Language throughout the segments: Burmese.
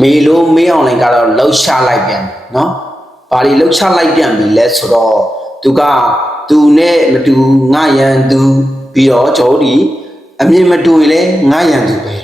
မေလိုမေးအောင်လိုက်ကတော့လှုပ်ရှားလိုက်ပြန်တယ်နော်ဘာတွေလှုပ်ရှားလိုက်ပြန်ပြီလဲဆိုတော့သူကသူနဲ့မတူငါရန်သူပြီးတော့ကျွန်တော်ဒီအမြင်မတူရင်လဲငါရန်သူပဲ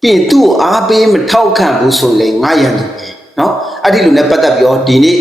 ပြီးရင်သူ့ကိုအားပေးမထောက်ခံဘူးဆိုရင်လဲငါရန်သူပဲနော်အဲ့ဒီလိုနဲ့ပတ်သက်ပြီးတော့ဒီနေ့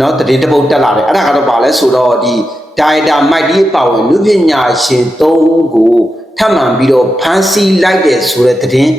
နော်တည်တပုတ်တက်လာတယ်အဲ့ဒါကတော့ပါလဲဆိုတော့ဒီဒါရိုက်တာမိုက်ဒီပါဝင်လူပညာရှင်၃ဦးကိုထပ်မံပြီးတော့ဖမ်းဆီးလိုက်တယ်ဆိုတဲ့သတင်း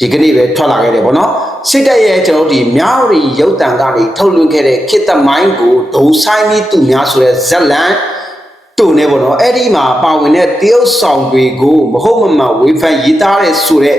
ဒီကနေ့ပဲထွက်လာခဲ့တယ်ပေါ့နော်စစ်တပ်ရဲ့ကျွန်တော်တို့ဒီမြောက်ရီရုပ်တံကနေထုတ်လွှင့်ခဲ့တဲ့ခေတ်သမိုင်းကိုဒုံဆိုင်ပြီးသူများဆိုတဲ့ဇက်လန်တုံနေပေါ့နော်အဲ့ဒီမှာပါဝင်တဲ့တရုတ်ဆောင်တွေကိုမဟုတ်မမှန်ဝေဖန်ရေးသားတဲ့ဆိုတဲ့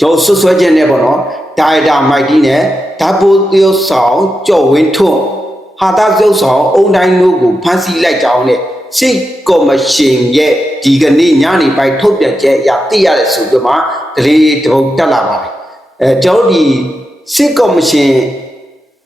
ကျွန်တော်ဆွဆွဲခြင်းနဲ့ပေါ့နော်ဒိုင်တာမိုက်တီနဲ့ဓာတ်ပိုးတရုတ်ဆောင်ကြော်ဝင်းထွန်းဟာတာတရုတ်ဆောင်အုံတိုင်းတို့ကိုဖမ်းဆီးလိုက်ကြောင်းနဲ့ စစ်ကော်မရှင်ရဲ့ဒီကနေ့ညနေပိုင်းထုတ်ပြန်ချက်အရသိရတယ်ဆိုပြီးမှတရေတပုတ်တက်လာပါတယ်အဲကျွန်တော်တို့ဒီစစ်ကော်မရှင်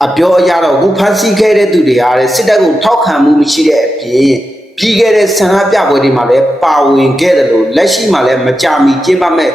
အပြောအရတော့အခုဖမ်းဆီးခဲ့တဲ့သူတွေအားတဲ့စစ်တပ်ကိုထောက်ခံမှုမရှိတဲ့အပြင်ပြီးခဲ့တဲ့ဆန္ဒပြပွဲတွေမှာလည်းပါဝင်ခဲ့တယ်လို့လက်ရှိမှာလည်းမကြမီကျင်းပမဲ့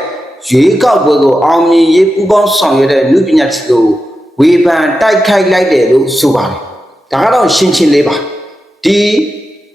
ရွေးကောက်ပွဲကိုအောင်မြင်ရေးပူးပေါင်းဆောင်ရွက်တဲ့လူပညာရှင်တို့ဝေဖန်တိုက်ခိုက်လိုက်တယ်လို့ဆိုပါတယ်ဒါကတော့ရှင်းချင်းလေးပါဒီ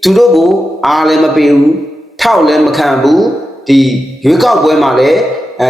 သူတို့ကိုအားလည်းမပေးဘူးထောက်လည်းမခံဘူးဒီရွေးကောက်ပွဲမှာလည်းအဲ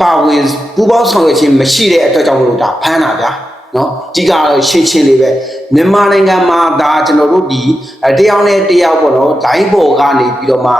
ပါဝင်ပူးပေါင်းဆောင်ရွက်ခြင်းမရှိတဲ့အတွက်ကြောင့်မလို့ဒါဖမ်းတာဗျာနော်ဒီကတော့ရှင်းရှင်းလေးပဲမြန်မာနိုင်ငံမှာဒါကျွန်တော်တို့ဒီအဲတယောက်နဲ့တယောက်ပေါ့နော်ဒိုင်းပေါ်ကနေပြီးတော့မှ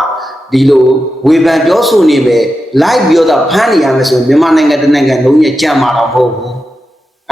ဒီလိုဝေဖန်ပြောဆိုနေမယ်လိုက်ပြီးတော့ဖမ်းနေရမယ်ဆိုရင်မြန်မာနိုင်ငံတစ်နိုင်ငံလုံးရဲ့ကြံ့မာတော့မဟုတ်ဘူး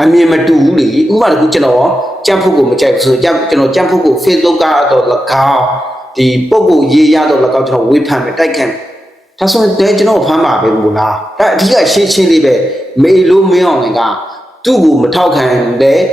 အမြင်မတူဘူးလေဥပမာတခုကျွန်တော်ကြံ့ဖို့ကိုမကြိုက်ဘူးဆိုရင်ကြံ့ကျွန်တော်ကြံ့ဖို့ကို Facebook ကတော့၎င်းဒီပုံကိုရေးရတော့၎င်းကျွန်တော်ဝေဖန်မယ်တိုက်ခံမယ်ဒါဆိုရင်ကျွန်တော်ဖမ်းပါပဲဘူးလားဒါအဓိကရှင်းရှင်းလေးပဲမေလို့မင်းအောင်လည်းကသူ့ကိုမထောက်ခံလည်း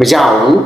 မရဘူး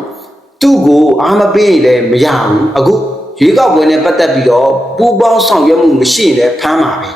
သူ့ကိုအားမပေးရင်လည်းမရဘူးအခုရွေးကောက်ပွဲနဲ့ပတ်သက်ပြီးတော့ပူပေါင်းဆောင်ရွက်မှုမရှိရင်လည်းဖမ်းပါပဲ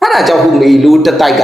အဲ့ဒါကြောင့်ခုမေလိုတတိုက်က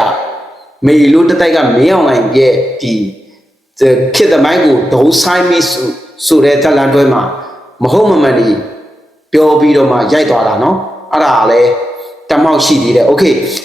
မေလိုတတိုက်ကမင်းအောင်နိုင်ရဲ့ဒီ ခေတ်သမိုင်းကိုဒုံဆိုင်မိဆိုဆိုတဲ့တလန်တွဲမှာမဟုတ်မမှန်ဒီပြောပြီးတော့မှရိုက်သွားတာเนาะအဲ့ဒါလည်းတမောက်ရှိသေးတယ်โอเค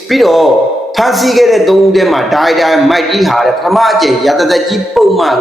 ပြီးတော့ ဖန်ဆီးခဲ့တဲ့သုံးဦးထဲမှာဒိုင်ဒိုင်မိုက်ကြီးဟာတဲ့ပထမအကျင့်ရတသက်ကြီးပုံမှန်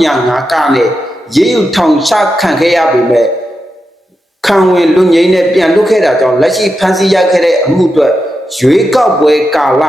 9305ကနဲ့ရေးယူထောင်ချခံခဲ့ရပေမဲ့ခံဝင်လူငိမ့်နဲ့ပြန်လွတ်ခဲ့တာကြောင့်လက်ရှိဖန်ဆီးရခဲ့တဲ့အမှုအတွက်ရွေးကောက်ပွဲကာလ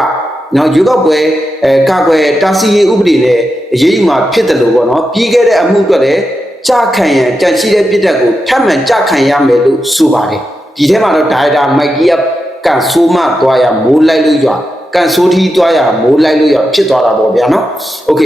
နော်ရွေးကောက်ပွဲအဲကာကွယ်တာစီရေးဥပဒေနဲ့အရေးယူမှာဖြစ်တယ်လို့ပေါ့နော်ပြီးခဲ့တဲ့အမှုအတွက်လည်းကြခံရန်ကြံရှိတဲ့ပြစ်တက်ကိုထပ်မံကြခံရမယ်လို့ဆိုပါတယ်ဒီထဲမှာတော့ဒိုင်တာမိုက်ကြီးကကန်ဆိုးမသွားရမိုးလိုက်လို့ရွာ ကန်ဆိုးထီးသွားရမိုးလိုက်လို့ရဖြစ်သွားတာပေါ့ဗျာနော်โอเค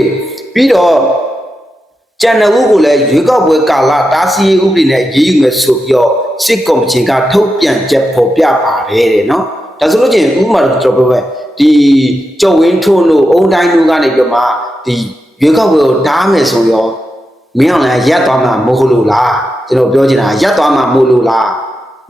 ပြီးတော့ကျန်တဲ့ဦးကိုလည်းရွေးကောက်ပွဲကာလတားဆီးရေးဥပဒေနဲ့ရေးယူမယ်ဆိုပြီးတော့စစ်ကော်မရှင်ကထုတ်ပြန်ချက်ဖော်ပြပါတယ်တဲ့နော်ဒါဆိုလို့ချင်းဥပမာတော့ကျွန်တော်ပြောပဲ ဒီကျော်ဝင်းထွန်းတို့အုံတိုင်းတို့ကနေပြောမှဒီရွေးကောက်ပွဲကိုဓားမယ်ဆိုရောမင်းအောင်လည်းရက်သွားမှာမဟုတ်လို့လားကျွန်တော်ပြောချင်တာရက်သွားမှာမဟုတ်လို့လား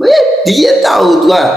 မေးဒီရက်တော့ तू ကစောက်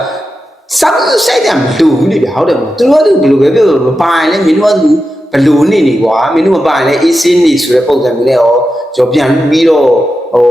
ဆိုင်တယ်မလူဘူးလေဗျာဟုတ်တယ်မဟုတ်သူတို့ကဒီလိုပဲပြောလို့မပိုင်လဲမင်းတို့ကသူဘလူနေနေကွာမင်းတို့မပိုင်လဲအေးစင်းနေဆိုတဲ့ပုံစံမျိုးနဲ့ရောကျွန်တော်ပြန်ပြီးတော့ဟို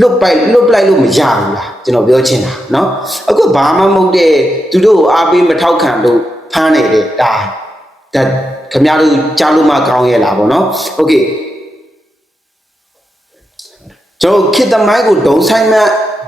လွတ်ပိုက်လွတ်ပလိုက်လို့မရဘူးလားကျွန်တော်ပြောချင်တာเนาะအခုဘာမှမဟုတ်တဲ့သူတို့ကိုအားပေးမထောက်ခံလို့ဖမ်းနေတယ်ဒါဒါခင်ဗျားတို့ကြားလို့မကောင်းရဲ့လားဗောနော်โอเคကျွန်တော်ခေတ္တမိုင်းကိုဒုံဆိုင်မှ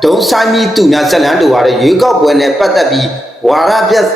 ဒုံဆိုင်ပြီးသူများဇက်လန်တူရတဲ့ရွေးကောက်ပွဲနဲ့ပတ်သက်ပြီးဝါရပြတ်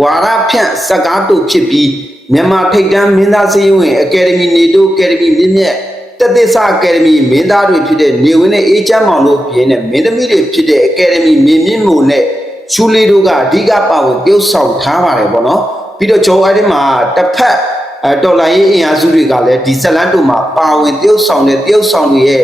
ဝါရဖြန့်စကားတူဖြစ်ပြီးမြန်မာထိပ်တန်းမင်းသားစည်းရုံးဝင်အကယ်ဒမီနေတိုအကယ်ဒမီမြင့်မြတ် တသစ္စာအကယ်ဒမီမင်းသားတွေဖြစ်တဲ့နေဝင်းနဲ့အေးချမ်းမောင်တို့ပြင်းတဲ့မင်းသမီးတွေဖြစ်တဲ့အကယ်ဒမီမင်းမြင့်မို့နဲ့ချူလီတို့ကအဓိကပါဝင်ပြုတ်ဆောင်ထားပါတယ်ပေါ့နော်ပြီးတော့ဂျော်အဲ့ဒီမှာတစ်ဖက်အဲတော်လိုင်းရေးအင်အားစုတွေကလည်းဒီဇက်လန်တို့မှာပါဝင်ပြုတ်ဆောင်တဲ့ပြုတ်ဆောင်တွေရဲ့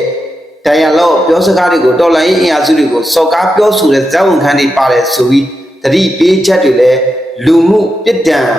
dialogue ပြောစကားတွေကိုတော်လိုင်းရေးအင်အားစုတွေကိုစော်ကားပြောဆိုတဲ့ဇာတ်ဝင်ခန်းတွေပါတယ်ဆိုပြီးတတိပေးချက်တွေလည်းလူမှုပြစ်ဒဏ်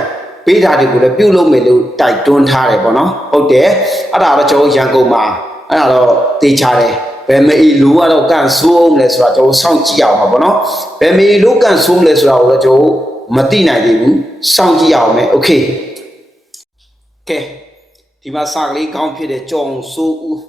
ပေးတာတွေကိုလည်းပြုလုပ်မယ်လို့တိုက်တွန်းထားတယ်ပေါ့နော်ဟုတ်တယ်အဲ့ဒါတော့ကျွန်တော်ရန်ကုန်မှာအဲ့ဒါတော့တေချာတယ်ဘယ်မအီလူကတော့ကန်ဆိုးအောင်လဲဆိုတာကျွန်တော်စောင့်ကြည့်အောင်ပါပေါ့နော်ဘယ်မအီလူကန်ဆိုးမလဲဆိုတာကိုတော့ကျွန်တော်မသိနိုင်သေးဘူးစောင့်ကြည့်အောင်မယ်โอเคကဲဒီမှာစာကလေးကောင်းဖြစ်တဲ့ကြောင်ဆိုးဦး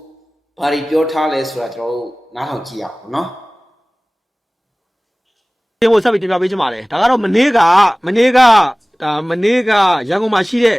ဘာတွေပြောထားလဲဆိုတာကျွန်တော်တို့နားထောင်ကြည့်အောင်နော် တင်ဖို့ဆက်ပြီးတင်ပြပေးချင်ပါတယ်ဒါကတော့မနေ့ကမနေ့က ဒါမနေ့ကရန်ကုန်မှာရှိတဲ့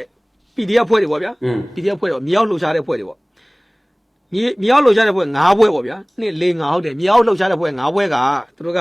PDF ဖွဲ့တွေပေါ့ဗျာ อืม PDF ဖွဲ့တော့မြေအောက်လှုပ်ရှားတဲ့ဖွဲ့တွေပေါ့မြေမြေအောက်လှုပ်ရှားတဲ့ဖွဲ့၅ဖွဲ့ပေါ့ဗျာနှစ်၄၅ဟုတ်တယ်မြေအောက်လှုပ်ရှားတဲ့ဖွဲ့၅ဖွဲ့ကသူတို့က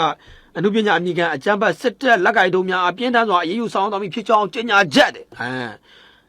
အမှုပညာအမိခံအကြမ်းဖက်စစ်တပ်လက်ကိုက်တုံးများအပြင်းထန်စွာအရေးယူဆောင်တော်မူဖြစ်ကြောင်းကြေညာချက်တဲ့ဟမ်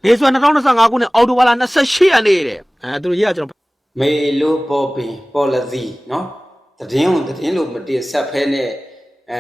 နေဆွေ2025ခုနှစ်အောက်တိုဘာလ28ရက်နေ့တဲ့အဲသူတို့ရေးကကျွန်တော် မေလိုပေါ်ပင် policy เนาะတည်င်းကိုတည်င်းလို့မတင်ဆက်ဖဲနဲ့အဲ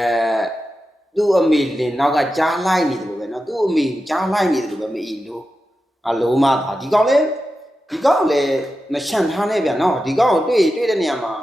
သူ့အမေလင်နောက်ကကြားလိုက်နေတယ်လို့ပဲเนาะ သူ့အမိကိုကြားလိုက်နေတယ်လို့ပဲမအီလို့အလုံးမသာဒီကောင်လေဒီကောင်လေမရှန့်ထားနဲ့ဗျာနော်ဒီကောင်ကိုတွေ့တွေ့တဲ့နေရာမှာ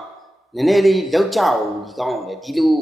နည်းနည်းလေးလောက်ကြအောင်ဒီကောင်လေဒီလို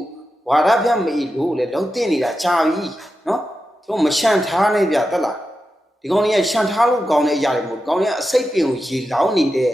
ဝါရဖျက်မအီလို့လေလောက်တင်နေတာကြာပြီနော်သူမရှန့်ထားနဲ့ဗျာတက်လားဒီကောင်လေးကရှန့်ထားလို့ကောင်းတဲ့အရာတွေမဟုတ်ကောင်းလေးကအစိတ်ပင်ကိုရေလောင်းနေတဲ့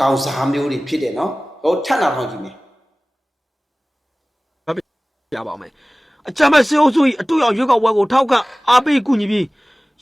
ကောင်စားမျိုးတွေဖြစ်တယ်နော်ဟိုထပ်လာထောင်ကြည့်မယ်ဟုတ်ပြီပြပါအောင်မယ် အကြမ်းဖက်စေအုပ်စု၏အတူရောက်ရွေးကောက်ပွဲကိုထောက်ခံအားပေးကူညီပြီး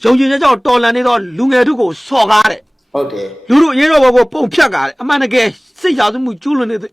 ယုံကြည်ချက်ကြောင့်တော်လန်နေသောလူငယ်တို့ကိုစော်ကားတဲ့ဟုတ်တယ်လူတို့အရေးတော်ဘောကိုပုံဖြတ်ကားတယ်အမှန်တကယ်စိတ်ရာဇမှုကျူးလွန်နေသည်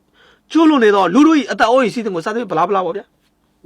ကျူးလွန်နေသောလူတို့၏အသက်အိုး၏စီးတဲ့ကိုစသဖြင့်ဘလားဘလားပေါ့ဗျာ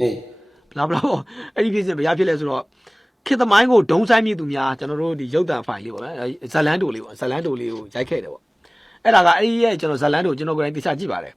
အေးဘလားဘလားပေါ့အဲ့ဒီဖြစ်စဉ်ဘယ်ရဖြစ်လဲဆိုတော့ခေတ်သမိုင်းကိုဒုံဆိုင်မြည်သူများကျွန်တော်တို့ဒီရုပ်တံဖိုင်လေးပေါ့ဗျာဇလန်တိုလေးပေါ့ဇလန်တိုလေးကိုရိုက်ခဲ့တယ်ပေါ့အဲ့ဒါကအဲ့ဒီရဲ့ကျွန်တော်ဇလန်တိုကျွန်တော်ကိုယ်တိုင်သိချကြည့်ပါတယ်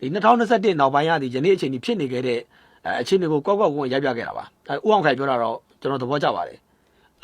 ဒီ2021နောက်ပိုင်းရသည်ယနေ့အချိန်ကြီးဖြစ်နေခဲ့တဲ့ အဲအချိန်တွေကိုကောက်ကောက်ကွန်ရိုက်ပြခဲ့တာပါအဲဦးအောင်ခိုင်ပြောတာတော့ကျွန်တော်သဘောကျပါတယ်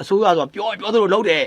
အစိုးရဆိုပြောပြောသလိုလုပ်တယ်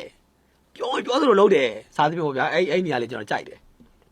ပြောပြောသလိုလုပ်တယ်စားသဖြင့်ပေါ့ဗျာအဲ့အဲ့နေရာလေးကျွန်တော်ကြိုက်တယ်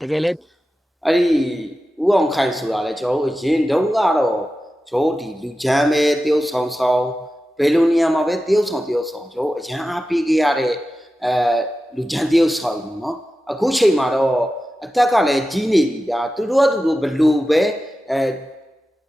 တကယ်လဲ အဲ့ဒီဥအောင်ခိုင်ဆိုတာလေကျွန်တော်တို့အရင်တုန်းကတော့ကျွန်တော်တို့ဒီလူချမ်းပဲတယောက်ဆောင်ဆောင်ဘယ်လိုနေရာမှာပဲတယောက်ဆောင်တယောက်ဆောင်ကျွန်တော်တို့အရန်အားပေးခဲ့ရတဲ့အဲလူချမ်းတယောက်ဆောင်อยู่เนาะအခုချိန်မှာတော့အသက်ကလည်းကြီးနေပြီဗျာသူတို့ကသူတို့ဘလို့ပဲအဲ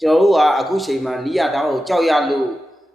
ကျွန်တော်တို့ကအခုချိန်မှာနီးရတောင်းကိုကြောက်ရလို့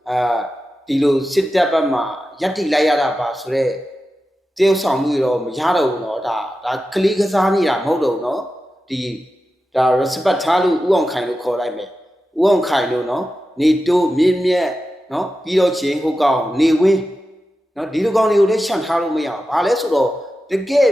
အာဒီလိုစစ်တပ်ဘက်မှာရက်တိလိုက်ရတာပါဆိုတော့ တရုပ်ဆောင်မှုတွေတော့မရတော့ဘူးเนาะဒါဒါကလေးကစားနေတာမဟုတ်တော့ဘူးเนาะဒီဒါ respect ထားလို့ဥအောင်ခိုင်လို့ခေါ်လိုက်မယ်ဥအောင်ခိုင်လို့เนาะနေတိုးမြင့်မြတ်เนาะပြီးတော့ချင်းဟုတ်ကောင်နေဝင်းเนาะဒီလိုကောင်တွေကိုလည်းရှန့်ထားလို့မရဘူးဘာလဲဆိုတော့တကယ်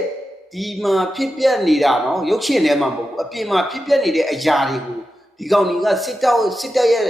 ဒီမှာဖြစ်ပျက်နေတာเนาะရုပ်ရှင်ထဲမှာမဟုတ်ဘူးအပြင်မှာဖြစ်ပျက်နေတဲ့အရာတွေကို ဒီကောင်တွေကစစ်တောက်စစ်တပ်ရဲ့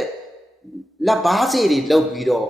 လက်ဘားစေတွေလောက်ပြီးတော့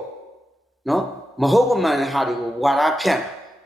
နော်မဟုတ်မမှန်တဲ့ဟာတွေကိုဝါရဖြန့်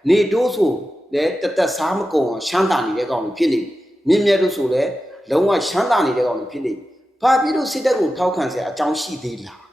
နေတိုးဆိုလဲတသက်စားမကုန်အောင်ရှမ်းတာနေတဲ့ကောင်တွေဖြစ်နေပြီမြင့်မြတ်လို့ဆိုလဲလုံးဝရှမ်းတာနေတဲ့ကောင်တွေဖြစ်နေပြီဘာဖြစ်လို့စစ်တပ်ကိုထောက်ခံစရာအကြောင်းရှိသေးလား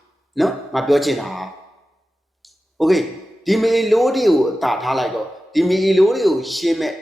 နော်မပြောချင်တာโอเคဒီမီလိုးတွေကိုအတာထားလိုက်တော့ဒီမီလိုးတွေကိုရှင်းမဲ့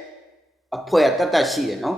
အဖွဲတတ်တတ်ရှိတယ်နော်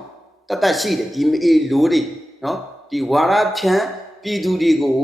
တတ်တတ်ရှိတယ်ဒီမီလိုးတွေနော် ဒီဝါရဖြန့်ပြည်သူတွေကို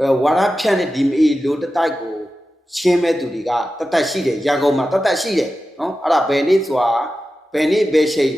အဲဝါရဖြန့်တဲ့ဒီမေလိုတတိုက်ကိုရှင်းမဲ့သူတွေကတတ်တတ်ရှိတယ်ရန်ကုန်မှာတတ်တတ်ရှိတယ်နော်အဲ့ဒါဘယ်နေ့စွာဘယ်နေ့ဘယ်ချိန်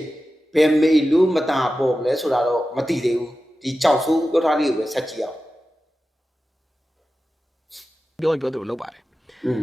ဘယ်မေလိုမတာပေါ်လဲဆိုတာတော့မသိသေးဘူးဒီကြောက်ဆိုးပြောထားလေးကိုပဲဆက်ကြည့်အောင်ပြောရင်ပြောသလိုလုပ်ပါတယ်อืม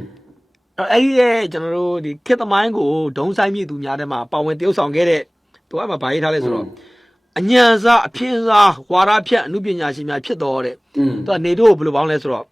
အဲ့ဒီရဲ့ကျွန်တော်တို့ဒီခေတ်သမိုင်းကိုဒုံဆိုင်မြည်သူများထဲမှာပါဝင်တရုပ်ဆောင်ခဲ့တဲ့သူကမှဗာရေးထားလဲဆိုတော့ အညံစားအဖြစ်စားဟွာရဖြတ်အမှုပညာရှင်များဖြစ်တော်တဲ့သူကနေတို့ကိုဘယ်လိုပေါင်းလဲဆိုတော့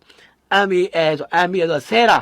MAA ဆို MAA ဆိုဆဲတာ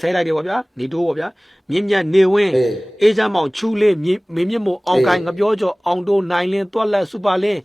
ဆဲလိုက်တယ်ပေါ့ဗျာနေတို့ပေါ့ဗျာမြင်းမြတ်နေဝင်းအေးချမ်းမောင်ချူးလေးမင်းမြင့်မို့အောင်ကိုင်ငပြောကျော်အောင်တို့နိုင်လင်းတွက်လက်စူပါလင်း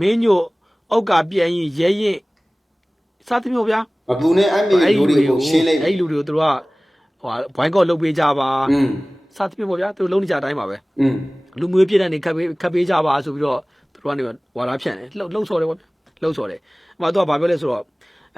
မင်းညို့အောက်ကပြန်ရင်ရဲရင်စသဖြင့်ပေါ့ဗျာအပူနဲ့ MAA လူတွေကိုရှင်းလိုက်အဲ့လူတွေကိုသူတို့ကဟိုဘိုင်းကော့လုပ်ပေးကြပါစသဖြင့်ပေါ့ဗျာသူတို့လုံးနေကြအတိုင်းပါပဲလူမျိုးပြည့်တဲ့နေခက်ပေးခက်ပေးကြပါဆိုပြီးတော့ တို့ကနေဝါလာဖြန့်တယ်လှုပ်လှုပ်ဆော်တယ်ပေါ့ဗျာလှုပ်ဆော်တယ်အမှသူကဘာပြောလဲဆိုတော့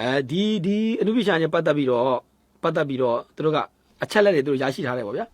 အဲဒီဒီအနုပညာရှင်ပတ်သက်ပြီးတော့ပတ်သက်ပြီးတော့သူတို့ကအချက်လက်တွေသူတို့ရရှိထားတယ်ပေါ့ဗျာ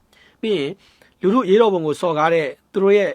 ပြီးရင်လူတို့ရေးတော်ပုံကိုစော်ကားတဲ့သူတို့ရဲ့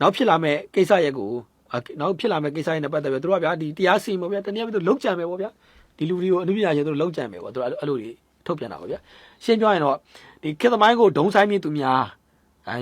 နောက်ဖြစ်လာမဲ့ကိစ္စရက်ကိုအနောက်ဖြစ်လာမဲ့ကိစ္စရက်နဲ့ပတ်သက်ပြီးသူတို့ကဗျာဒီတရားစီရင်ပေါ့ဗျာတနည်းအားဖြင့်သူလုံးကြံမယ်ပေါ့ဗျာဒီလူတွေကိုအနုပညာရှင်သူတို့လုံးကြံမယ်ပေါ့သူတို့အဲ့လိုတွေထုတ်ပြန်တာပေါ့ဗျာရှင်းပြောရင်တော့ဒီခေတ်သမိုင်းကိုဒုံဆိုင်မြင့်သူများအဲ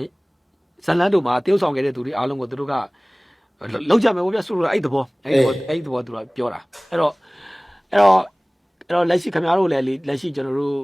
ဇလန်တို့မှာတရုပ်ဆောင်ခဲ့တဲ့သူတွေအားလုံးကိုသူတို့က လောက်ကြမယ်ဗောဗျဆိုလိုတာအဲ့သဘောအဲ့သဘောအဲ့သဘောသူကပြောတာအဲ့တော့အဲ့တော့အဲ့တော့လက်ရှိခင်ဗျားတို့လည်းလက်ရှိကျွန်တော်တို့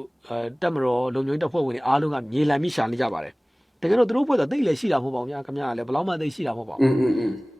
တက်မတော်လုံချုံတပ်ဖွဲ့ဝင်တွေအားလုံးကမြေလံပြီးရှာနေကြပါတယ်တကယ်တော့သူတို့ဘက်ကတိတ်လည်းရှိတာမဟုတ်ပါဘူးဗျာခင်ဗျားကလည်းဘယ်လောက်မှတိတ်ရှိတာမဟုတ်ပါဘူး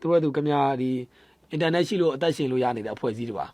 သူတို့ကသူခင်ဗျားဒီအင်တာနက်ရှိလို့အသက်ရှင်လို့ရနေတဲ့အဖွဲ့အစည်းတွေပါ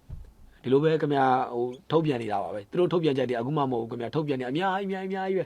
ဒီလိုပဲခင်ဗျာဟိုထုတ်ပြန်နေတာပါပဲသူတို့ထုတ်ပြန်ချက်တွေအခုမှမဟုတ်ဘူးခင်ဗျာထုတ်ပြန်နေအများကြီးအများကြီးအများကြီးပဲ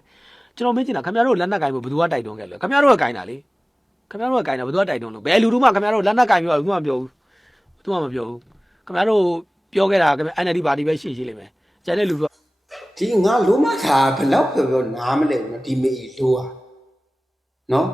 ကျွန်တော်မင်းကျင်တာခင်ဗျားတို့လက်နက်ကင်ဘယ်သူကတိုက်တွန်းခဲ့လဲခင်ဗျားတို့ကကင်တာလေ ခင်ဗျားတို့ကကင်တာဘယ်သူကတိုက်တွန်းလို့ဘယ်လူတို့မှခင်ဗျားတို့လက်နက်ကင်ပြောဘယ်သူမှမပြောဘူးဘယ်သူမှမပြောဘူးခင်ဗျားတို့ပြောခဲ့တာခင်ဗျာ NLD ပါတီပဲရှိရှိလိမ့်မယ်ကျန်တဲ့လူတို့ဒီငါလုံးမသာဘယ်လောက်ပြောပြောနားမလဲဘူးနော်ဒီမေကြီးလိုอ่ะနော်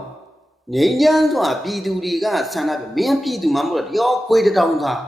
ငိမ့်ချမ်းဆိုတာပြည်သူတွေကဆန္ဒပြမင်းကပြည်သူမှမဟုတ်တော့ဒီရောခွေးတစ်တောင်သား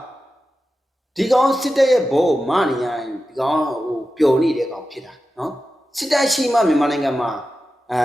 ဒီကောင်စစ်တပ်ရဲ့ဘောမနေရင်ဒီကောင်ဟိုပျော်နေတဲ့ကောင်ဖြစ်တာနော်စစ်တပ်ရှိမှမြန်မာနိုင်ငံမှာအဲ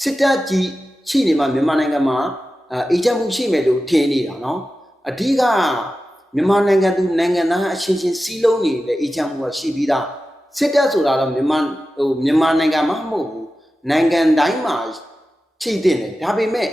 စစ်တပ်ကြီး ရှိနေမှမြန်မာနိုင်ငံမှာအဲအေဂျင့်မှုရှိမယ်လို့ထင်နေတာနော်အဓိကမြန်မာနိုင်ငံသူနိုင်ငံသားအချင်းချင်းစီးလုံးနေတဲ့အေဂျင့်မှုကရှိပြီးသားစစ်တပ်ဆိုတာတော့မြန်မာဟိုမြန်မာနိုင်ငံမှာမဟုတ်ဘူးနိုင်ငံတိုင်းမှာချိတ်တင်တယ်ဒါပေမဲ့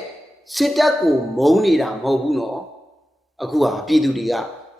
စစ်တပ်ကိုမုန်းနေတာမဟုတ်ဘူးနော်အခုဟာပြည်သူတွေက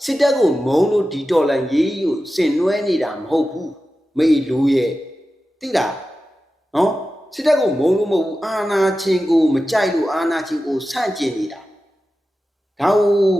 စစ်တပ်ကိုမုန်းလို့ဒီတော်လန်ရေးယူဆင်နွှဲနေတာမဟုတ်ဘူးမေလူရဲ့သိလားနော် စစ်တပ်ကိုမုန်းလို့မဟုတ်ဘူးအာနာချင်းကိုမကြိုက်လို့အာနာချင်းကိုဆန့်ကျင်နေတာဒါဟို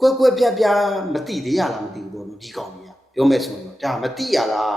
ကွက်ကွက်ပြားပြားမသိသေးရလားမသိဘူးပေါ့နော်ဒီကောင်ကြီးကပြောမယ်ဆိုရင်တော့ဒါမသိရလား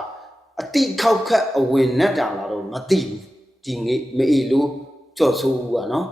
အတိခောက်ခတ်အဝင်နဲ့တာလာတော့မသိဘူးဒီငေးမအေလို့ကြော့ဆိုးဘူးကနော်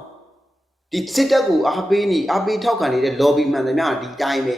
ဒီစစ်တပ်ကိုအားပေးနေအားပေးထောက်ခံနေတဲ့ lobby မှန်သမျှဒီတိုင်းပဲ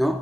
နော်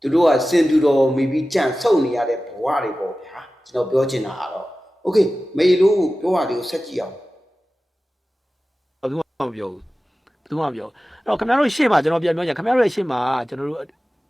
သူတို့ကစင်ပြူတော်မိပြီးကြန့်ဆုပ်နေရတဲ့ဘဝတွေပေါ့ဗျာကျွန်တော်ပြောချင်တာကတော့ โอเคမေလို့ပြောတာတွေကိုဆက်ကြည့်အောင် ဘယ်သူမှမပြောဘူးဘယ်သူမှမပြောအဲ့တော့ခင်ဗျားတို့ရှေ့မှာကျွန်တော်ပြန်ပြောချင်ခင်ဗျားတို့ရဲ့ရှေ့မှာကျွန်တော်တို့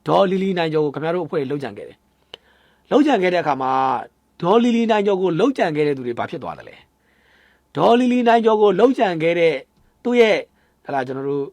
ဒေါ်လီလီနိုင်ကျော်ကိုခင်ဗျားတို့အဖွဲ့လှုပ်ကြံခဲ့တယ်လှုပ်ကြံခဲ့တဲ့အခါမှာဒေါ်လီလီနိုင်ကျော်ကိုလှုပ်ကြံခဲ့တဲ့သူတွေဘာဖြစ်သွားတယ်လဲဒေါ်လီလီနိုင်ကျော်ကိုလှုပ်ကြံခဲ့တဲ့သူ့ရဲ့ဟလာကျွန်တော်တို့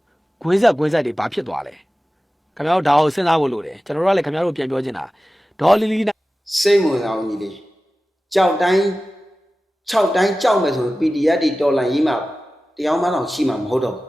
ဂွင်းဆက်ဂွင်းဆက်တွေဘာဖြစ်သွားလဲခင်ဗျားတို့ဒါကိုစဉ်းစားဖို့လိုတယ်ကျွန်တော်တို့ကလည်းခင်ဗျားတို့ပြန်ပြောချင်တာဒေါ်လီလီနိုင် စိတ်ဝင်စားအောင်ညီလေး ကြောက်တိုင်း6တိုင်းကြောက်မယ်ဆိုရင် PDF တွေတော်လန်ရေးမှာတရားမှတော့ရှိမှာမဟုတ်တော့ဘူး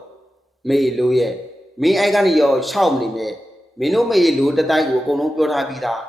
မေလို့ရဲ့မင်းအဲ့ကနေရောရှောက်မနေနဲ့မင်းတို့မေလို့တတိုင်းကိုအကုန်လုံးပြောထားပြီးသား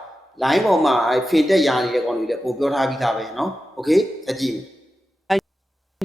line ပေါ်မှာအဲ့ဖင်တက်ရနေတဲ့ကောင်တွေလည်းပုံပြောထားပြီးသားပဲเนาะโอเคစကြည့်မယ်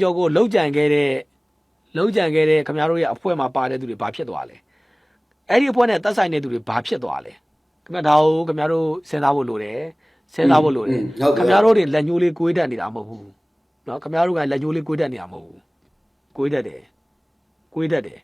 ကျော်ကိုလှုပ်ကြံခဲ့တဲ့လှုပ်ကြံခဲ့တဲ့ခင်ဗျားတို့ရဲ့အဖွဲ့မှာပါတဲ့သူတွေဘာဖြစ်သွားလဲအဲ့ဒီအဖွဲ့နဲ့သက်ဆိုင်တဲ့သူတွေဘာဖြစ်သွားလဲခင်ဗျားဒါကိုခင်ဗျားတို့စဉ်းစားဖို့လိုတယ် စဉ်းစားဖို့လိုတယ် ဟုတ် ခင် ကဲ့ ဗျားတို့တွေလက်ညှိုးလေးကိုွေးတတ်နေတာမဟုတ်ဘူးเนาะခင်ဗျားတို့ကလက်ညှိုးလေးကိုွေးတတ်နေတာမဟုတ်ဘူးကိုွေးတတ်တယ်ကိုွေးတတ်တယ်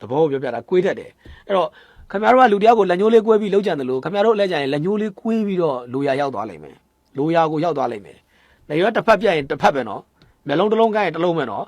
သဘောကိုပြောပြတာကိုွေးတတ်တယ်အဲ့တော့ခင်ဗျားတို့ကလူတယောက်ကိုလက်ညှိုးလေးကိုွေးပြီးလှုပ်ကြံတယ်လို့ခင်ဗျားတို့လက်ကြံရင်လက်ညှိုးလေးကိုွေးပြီးတော့လိုရာရောက်သွားလိမ့်မယ်လိုရာကိုရောက်သွားလိမ့်မယ်လက်ရွက်တစ်ဖက်ပြတ်ရင်တစ်ဖက်ပဲเนาะမျက်လုံးတစ်လုံးကိုင်းရင်တစ်လုံးပဲเนาะ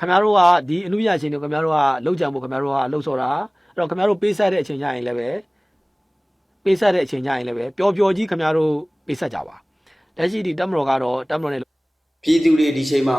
ခင်ဗျားတို့ကဒီအနုပညာရှင်တွေခင်ဗျားတို့ကလောက်ကြံဖို့ခင်ဗျားတို့ကလှုပ်ဆော်တာအဲ့တော့ခင်ဗျားတို့ပေးဆက်တဲ့အချိန်ကျရင်လည်းပဲပေးဆက်တဲ့အချိန်ကျရင်လည်းပဲပျော်ပျော်ကြီးခင်ဗျားတို့ ပေးဆက်ကြပါလက်ရှိဒီတက်မတော်ကတော့တက်မတော်နဲ့ ပြည်သူတွေဒီချိန်မှာ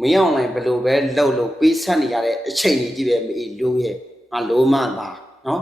မင်းအောင်လိုင်းဘယ်လိုပဲလှုပ်လို့ပေးဆက်နေရတဲ့အချိန်ကြီးကြီးပဲမေလို့ရဲ့ငါလိုမှသာเนาะ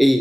အေး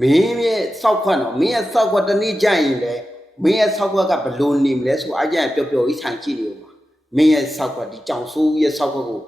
မင်းရဲ့စောက်ခွက်တော့မင်းရဲ့စောက်ခွက်တစ်နေ့ကြာရင်လေမင်းရဲ့စောက်ခွက်ကဘယ်လိုနေမလဲဆိုအားကြရင်ပျော်ပျော်ကြီးထိုင်ကြည့်နေဦးမှာမင်းရဲ့စောက်ခွက်ဒီကြောင်ဆိုးရဲ့စောက်ခွက်ကို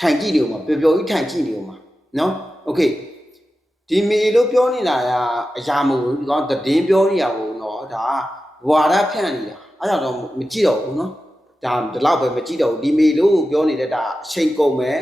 ထိုင်ကြည့်နေဦးမှာပျော်ပျော်ကြီးထိုင်ကြည့်နေဦးမှာเนาะโอเค ဒီမေလို့ပြောနေတာကအရာမဟုတ်ဘူးဒီကောင်တည်င်းပြောနေရဘူးနော်ဒါဝါဒဖြန့်နေတာအဲ့ဒါတော့မကြည့်တော့ဘူးနော်ဒါဒီလောက်ပဲမကြည့်တော့ဘူးဒီမေလို့ပြောနေတဲ့ဒါအချိန်ကုန်မယ်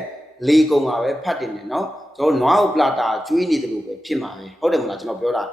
လေကုန်ပါပဲဖတ်တင်တယ်နော်ကျွန်တော်နွားဥပလာတာကျွေးနေတယ်လို့ပဲဖြစ်မှာပဲဟုတ်တယ်မလားကျွန်တော်ပြောတာ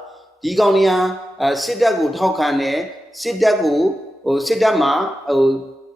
ဒီကောင်တွေကစစ်တပ်ကိုထောက်ခံတယ်စစ်တပ်ကိုဟိုစစ်တပ်မှာဟို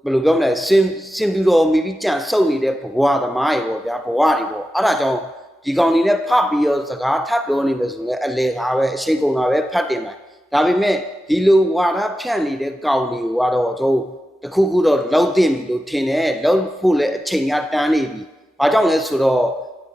ဘယ်လိုပြောမလဲစင်စင်ပြူတော်မိပြီးကြံစုပ်နေတဲ့ဘဝသမားရေပေါ့ဗျာဘဝတွေပေါ့အဲ့ဒါကြောင့် ဒီကောင်နေနဲ့ဖတ်ပြီးတော့စကားထပ်ပြောနေမယ်ဆိုရင်အလေကားပဲအရှိန်ကုန်တာပဲဖတ်တင်မယ်ဒါပေမဲ့ဒီလိုဝါဒဖြန့်နေတဲ့ကောင်တွေကိုကတော့ကျွန်တော်တခုခုတော့လောက်တင်ပြီလို့ထင်တယ်လောက်ဖို့လည်းအချိန်ကတန်းနေပြီဘာကြောင့်လဲဆိုတော့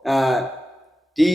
အဲဒီ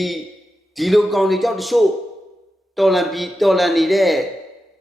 ဒီလိုကောင်တွေကြောင့်တချို့တော်လန်ပြီးတော်လန်နေတဲ့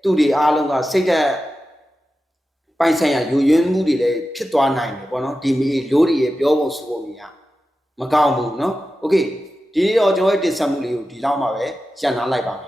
သူတွေအားလုံးကစိတ်သက်ပိုင်ဆိုင်ရာယူရင်းမှုတွေလည်းဖြစ်သွားနိုင်တယ်ပေါ့နော်ဒီမီလိုးတွေရဲ့ပြောပုံဆိုပုံတွေက မကောင်းဘူးเนาะโอเคဒီနေ့တော့ကျွန်တော်ရဲ့တင်ဆက်မှုလေးကိုဒီလောက်မှာပဲရှင်းနာလိုက်ပါမယ် ်